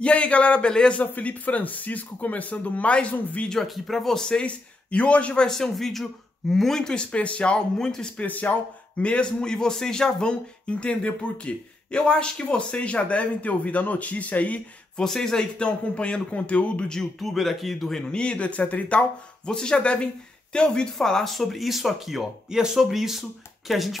E aí galera, beleza? Felipe Francisco começando mais um vídeo aqui para vocês e hoje vai ser um vídeo muito especial, muito especial mesmo e vocês já vão entender por quê. Eu acho que vocês já devem ter ouvido a notícia aí, vocês aí que estão acompanhando conteúdo de youtuber aqui do Reino Unido, etc e tal, vocês já devem ter ouvido falar sobre isso aqui, ó. E é sobre isso que a gente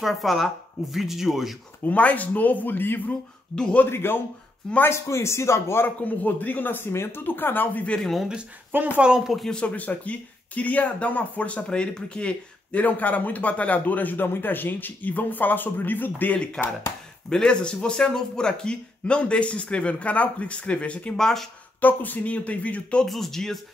vai falar o vídeo de hoje. O mais novo livro do Rodrigão mais conhecido agora como Rodrigo Nascimento, do canal Viver em Londres. Vamos falar um pouquinho sobre isso aqui. Queria dar uma força para ele, porque ele é um cara muito batalhador, ajuda muita gente, e vamos falar sobre o livro dele, cara. Beleza? Se você é novo por aqui, não deixe de se inscrever no canal, clique em inscrever-se aqui embaixo, toca o sininho, tem vídeo todos os dias,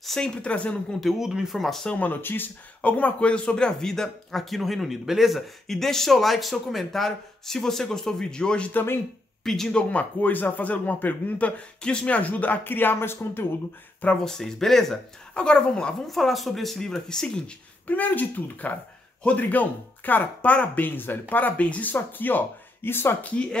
sempre trazendo um conteúdo, uma informação, uma notícia, alguma coisa sobre a vida aqui no Reino Unido, beleza? E deixe seu like, seu comentário, se você gostou do vídeo de hoje, também pedindo alguma coisa, fazer alguma pergunta, que isso me ajuda a criar mais conteúdo para vocês, beleza? Agora vamos lá, vamos falar sobre esse livro aqui. Seguinte, primeiro de tudo, cara, Rodrigão, cara, parabéns, velho, parabéns. Isso aqui, ó, isso aqui é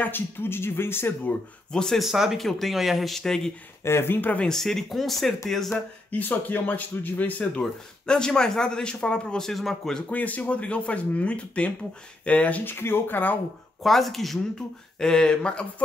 atitude de vencedor. Você sabe que eu tenho aí a hashtag é, Vim para Vencer e com certeza isso aqui é uma atitude de vencedor. Antes de mais nada, deixa eu falar para vocês uma coisa. Eu conheci o Rodrigão faz muito tempo, é, a gente criou o canal quase que junto. É,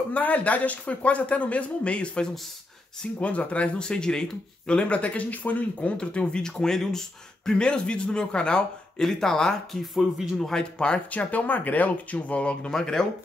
na realidade, acho que foi quase até no mesmo mês, faz uns cinco anos atrás, não sei direito. Eu lembro até que a gente foi no encontro, eu tenho um vídeo com ele, um dos primeiros vídeos do meu canal. Ele tá lá, que foi o vídeo no Hyde Park. Tinha até o Magrelo, que tinha o vlog do Magrelo.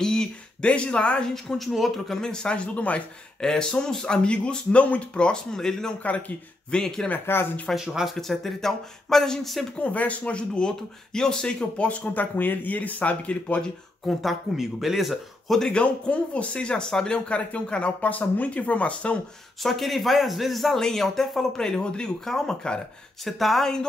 E desde lá a gente continuou trocando mensagem e tudo mais. É, somos amigos, não muito próximos. Ele não é um cara que vem aqui na minha casa, a gente faz churrasco, etc e tal. Mas a gente sempre conversa, um ajuda o outro. E eu sei que eu posso contar com ele e ele sabe que ele pode contar comigo, beleza? Rodrigão, como vocês já sabem, ele é um cara que tem um canal que passa muita informação, só que ele vai às vezes além. Eu até falo para ele, Rodrigo, calma, cara. Você tá indo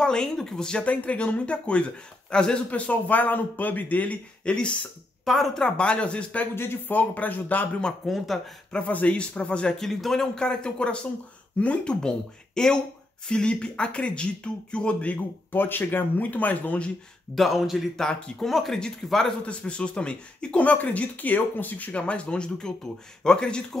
além do que você já tá entregando muita coisa. Às vezes o pessoal vai lá no pub dele, eles para o trabalho, às vezes pega o dia de folga para ajudar a abrir uma conta, para fazer isso, para fazer aquilo. Então ele é um cara que tem um coração muito bom. Eu, Felipe, acredito que o Rodrigo pode chegar muito mais longe da onde ele está aqui. Como eu acredito que várias outras pessoas também. E como eu acredito que eu consigo chegar mais longe do que eu tô. Eu acredito que o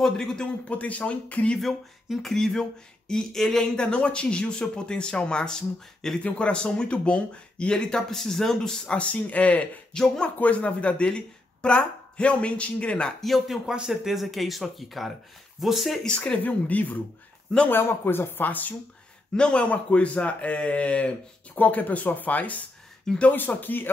Rodrigo tem um potencial incrível, incrível, e ele ainda não atingiu o seu potencial máximo. Ele tem um coração muito bom e ele está precisando, assim, é, de alguma coisa na vida dele para realmente engrenar. E eu tenho quase certeza que é isso aqui, cara. Você escrever um livro não é uma coisa fácil, não é uma coisa é, que qualquer pessoa faz. Então isso aqui é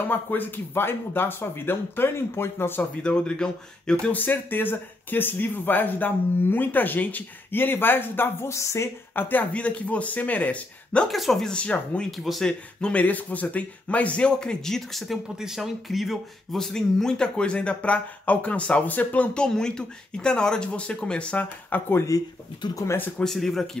uma coisa que vai mudar a sua vida, é um turning point na sua vida, Rodrigão. Eu tenho certeza que esse livro vai ajudar muita gente e ele vai ajudar você a ter a vida que você merece. Não que a sua vida seja ruim, que você não mereça o que você tem, mas eu acredito que você tem um potencial incrível e você tem muita coisa ainda para alcançar. Você plantou muito e está na hora de você começar a colher e tudo começa com esse livro aqui,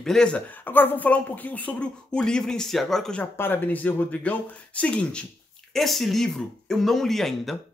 beleza? Agora vamos falar um pouquinho sobre o livro em si. Agora que eu já parabenizei o Rodrigão, seguinte, esse livro eu não li ainda,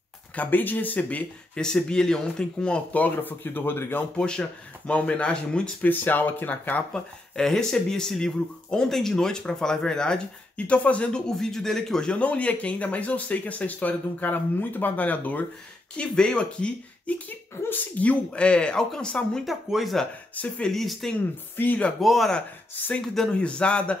Acabei de receber, recebi ele ontem com um autógrafo aqui do Rodrigão. Poxa, uma homenagem muito especial aqui na capa. É, recebi esse livro ontem de noite, para falar a verdade, e tô fazendo o vídeo dele aqui hoje. Eu não li aqui ainda, mas eu sei que essa história de um cara muito batalhador que veio aqui e que conseguiu é, alcançar muita coisa, ser feliz, tem um filho agora, sempre dando risada,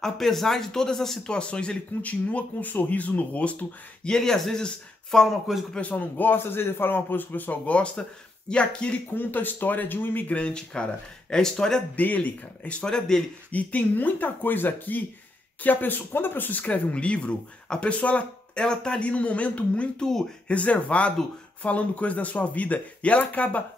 apesar de todas as situações, ele continua com um sorriso no rosto e ele às vezes fala uma coisa que o pessoal não gosta, às vezes ele fala uma coisa que o pessoal gosta. E aqui ele conta a história de um imigrante, cara. É a história dele, cara. É a história dele. E tem muita coisa aqui que a pessoa, quando a pessoa escreve um livro, a pessoa ela, ela tá ali num momento muito reservado, falando coisas da sua vida. E ela acaba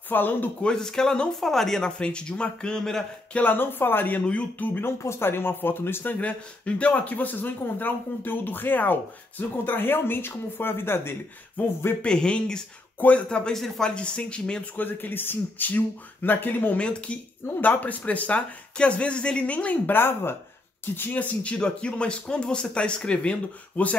falando coisas que ela não falaria na frente de uma câmera, que ela não falaria no YouTube, não postaria uma foto no Instagram. Então aqui vocês vão encontrar um conteúdo real. Vocês vão encontrar realmente como foi a vida dele. Vão ver perrengues, coisa, talvez ele fale de sentimentos, coisa que ele sentiu naquele momento que não dá para expressar, que às vezes ele nem lembrava que tinha sentido aquilo, mas quando você está escrevendo, você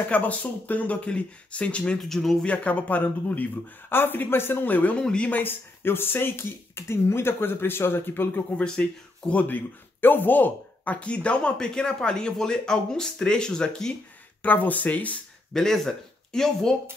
acaba soltando aquele sentimento de novo e acaba parando no livro. Ah, Felipe, mas você não leu. Eu não li, mas eu sei que, que tem muita coisa preciosa aqui pelo que eu conversei com o Rodrigo. Eu vou aqui dar uma pequena palhinha, vou ler alguns trechos aqui para vocês, beleza? E eu vou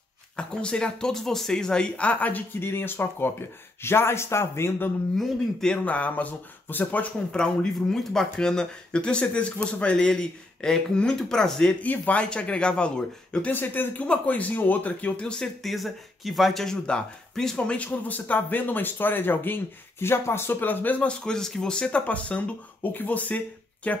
aconselhar todos vocês aí a adquirirem a sua cópia. Já está à venda no mundo inteiro na Amazon. Você pode comprar um livro muito bacana. Eu tenho certeza que você vai ler ele é, com muito prazer e vai te agregar valor. Eu tenho certeza que uma coisinha ou outra aqui, eu tenho certeza que vai te ajudar. Principalmente quando você está vendo uma história de alguém que já passou pelas mesmas coisas que você está passando ou que você quer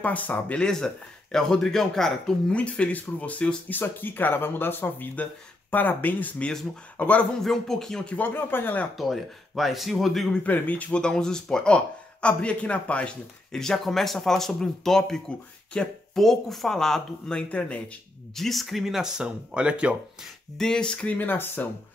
passar, beleza? É, Rodrigão, cara, tô muito feliz por você. Isso aqui, cara, vai mudar a sua vida. Parabéns mesmo. Agora vamos ver um pouquinho aqui. Vou abrir uma página aleatória. Vai, se o Rodrigo me permite, vou dar uns spoilers. Ó, abri aqui na página. Ele já começa a falar sobre um tópico que é pouco falado na internet. Discriminação. Olha aqui, ó. Discriminação.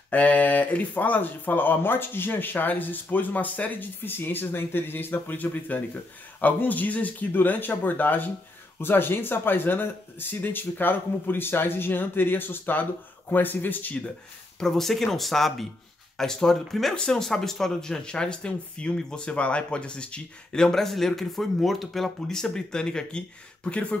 É, ele fala, fala ó, a morte de Jean Charles expôs uma série de deficiências na inteligência da polícia britânica. Alguns dizem que durante a abordagem os agentes da paisana se identificaram como policiais e Jean teria assustado com essa investida. Para você que não sabe a história, do... primeiro que você não sabe a história do Jean Charles, tem um filme, você vai lá e pode assistir. Ele é um brasileiro que ele foi morto pela polícia britânica aqui porque ele foi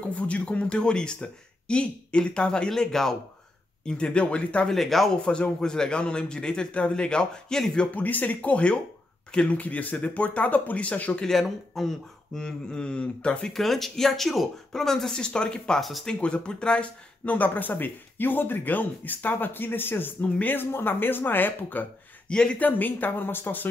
confundido como um terrorista. E ele estava ilegal. Entendeu? Ele estava ilegal ou fazer alguma coisa legal, não lembro direito, ele estava ilegal. E ele viu a polícia, ele correu porque ele não queria ser deportado, a polícia achou que ele era um, um, um, um, traficante e atirou. Pelo menos essa história que passa. Se tem coisa por trás, não dá para saber. E o Rodrigão estava aqui nesse, no mesmo, na mesma época. E ele também estava numa situação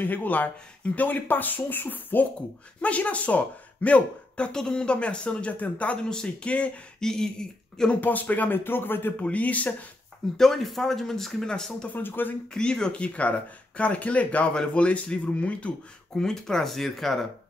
irregular. Então ele passou um sufoco. Imagina só, meu, tá todo mundo ameaçando de atentado e não sei o quê, e, e, e eu não posso pegar metrô que vai ter polícia. Então ele fala de uma discriminação, tá falando de coisa incrível aqui, cara. Cara, que legal, velho. Eu vou ler esse livro muito com muito prazer, cara.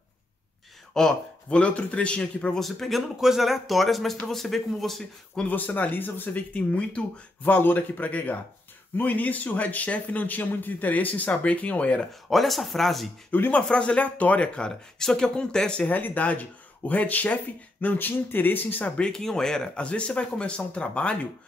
Ó, vou ler outro trechinho aqui para você, pegando coisas aleatórias, mas para você ver como você, quando você analisa, você vê que tem muito valor aqui para agregar. No início, o head chef não tinha muito interesse em saber quem eu era. Olha essa frase. Eu li uma frase aleatória, cara. Isso aqui acontece, é realidade. O head chef não tinha interesse em saber quem eu era. Às vezes você vai começar um trabalho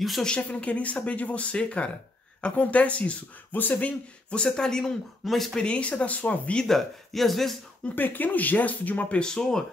e o seu chefe não quer nem saber de você, cara. Acontece isso. Você vem, você tá ali num, numa experiência da sua vida e às vezes um pequeno gesto de uma pessoa,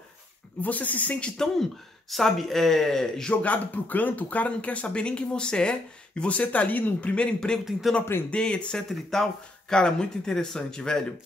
você se sente tão, sabe, é, jogado pro canto, o cara não quer saber nem quem você é e você tá ali no primeiro emprego tentando aprender, etc e tal. Cara, muito interessante, velho.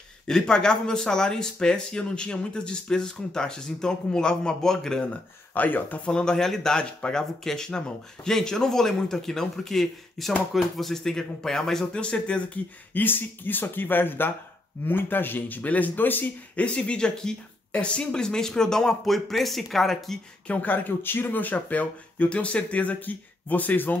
Ele pagava meu salário em espécie e eu não tinha muitas despesas com taxas, então acumulava uma boa grana. Aí, ó, tá falando a realidade, pagava o cash na mão. Gente, eu não vou ler muito aqui não, porque isso é uma coisa que vocês têm que acompanhar, mas eu tenho certeza que isso, isso aqui vai ajudar muita gente, beleza? Então esse, esse vídeo aqui é simplesmente para eu dar um apoio para esse cara aqui, que é um cara que eu tiro meu chapéu, e eu tenho certeza que vocês vão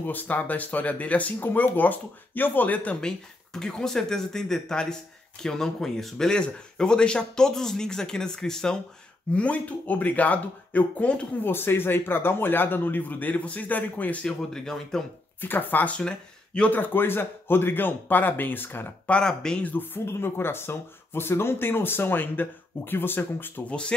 gostar da história dele, assim como eu gosto, e eu vou ler também, porque com certeza tem detalhes que eu não conheço, beleza? Eu vou deixar todos os links aqui na descrição. Muito obrigado. Eu conto com vocês aí para dar uma olhada no livro dele. Vocês devem conhecer o Rodrigão, então fica fácil, né? E outra coisa, Rodrigão, parabéns, cara. Parabéns do fundo do meu coração. Você não tem noção ainda o que você conquistou. Você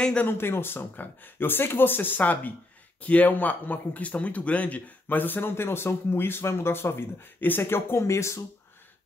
ainda não tem noção, cara. Eu sei que você sabe que é uma, uma conquista muito grande, mas você não tem noção como isso vai mudar a sua vida. Esse aqui é o começo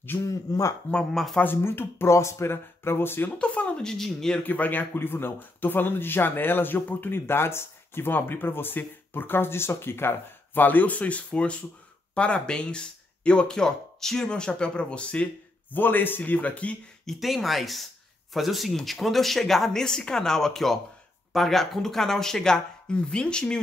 de um, uma, uma, uma, fase muito próspera para você. Eu não estou falando de dinheiro que vai ganhar com o livro, não. Estou falando de janelas, de oportunidades que vão abrir para você por causa disso aqui, cara. Valeu o seu esforço, parabéns. Eu aqui, ó, tiro meu chapéu para você. Vou ler esse livro aqui e tem mais. Fazer o seguinte, quando eu chegar nesse canal aqui, ó, pagar, quando o canal chegar em 20 mil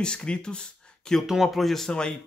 inscritos, que eu tô uma projeção aí,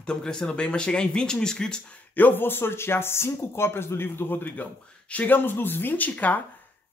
estamos crescendo bem, mas chegar em 20 mil inscritos, eu vou sortear cinco cópias do livro do Rodrigão. Chegamos nos 20k,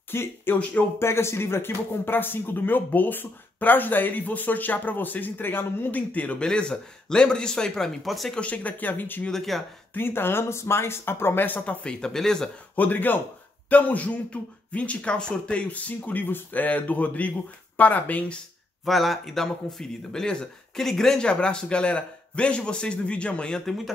que eu, eu pego esse livro aqui, vou comprar cinco do meu bolso para ajudar ele e vou sortear para vocês entregar no mundo inteiro, beleza? Lembra disso aí para mim. Pode ser que eu chegue daqui a 20 mil, daqui a 30 anos, mas a promessa tá feita, beleza? Rodrigão, tamo junto. 20k sorteio, cinco livros é, do Rodrigo. Parabéns. Vai lá e dá uma conferida, beleza? Aquele grande abraço, galera. Vejo vocês no vídeo de amanhã, tem muita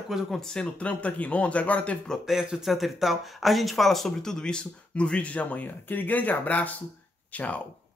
coisa acontecendo, o Trump tá aqui em Londres, agora teve protesto, etc e tal. A gente fala sobre tudo isso no vídeo de amanhã. Aquele grande abraço, tchau.